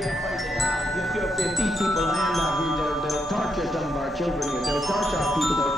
You'll feel 15 people land out here. They'll, torture some of our children here. They'll torture our people.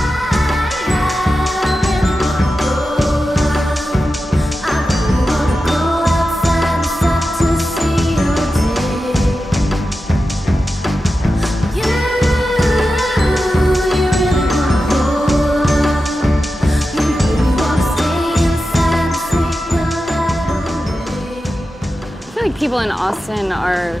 People in Austin are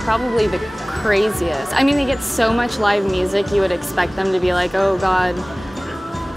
probably the craziest. I mean, they get so much live music, you would expect them to be like, oh God,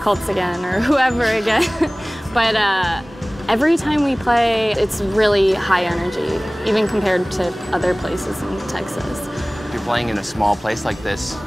cults again, or whoever again. but uh, every time we play, it's really high energy, even compared to other places in Texas. If you're playing in a small place like this,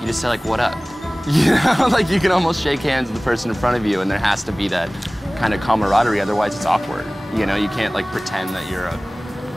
you just say like, what up? You know, like you can almost shake hands with the person in front of you and there has to be that kind of camaraderie, otherwise it's awkward. You know, you can't like pretend that you're a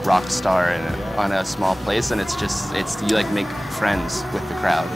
rock star a, on a small place and it's just, it's, you like make friends with the crowd.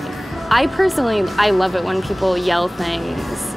I personally, I love it when people yell things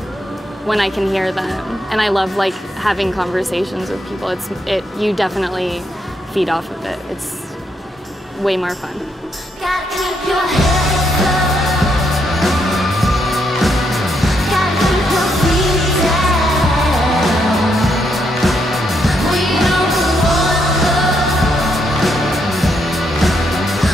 when I can hear them. And I love like having conversations with people. It's, it, you definitely feed off of it. It's way more fun.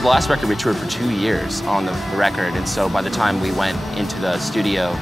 The last record we toured for two years on the, the, record, and so by the time we went into the studio,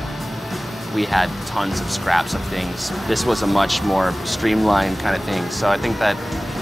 we had tons of scraps of things. This was a much more streamlined kind of thing. So I think that,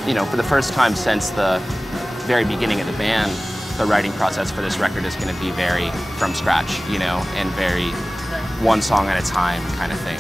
you know, for the first time since the very beginning of the band, the writing process for this record is going to be very from scratch, you know, and very one song at a time kind of thing.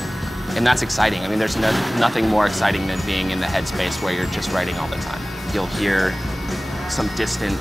And that's exciting. I mean, there's no, nothing more exciting than being in the headspace where you're just writing all the time. You'll hear some distant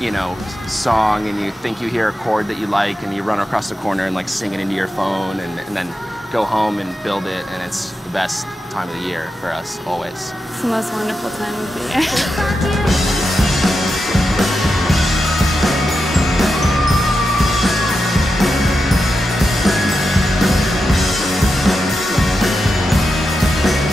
you know, song and you think you hear a chord that you like and you run across the corner and like sing it into your phone and, and then go home and build it and it's the best time of the year for us always. It's the most wonderful time of the year.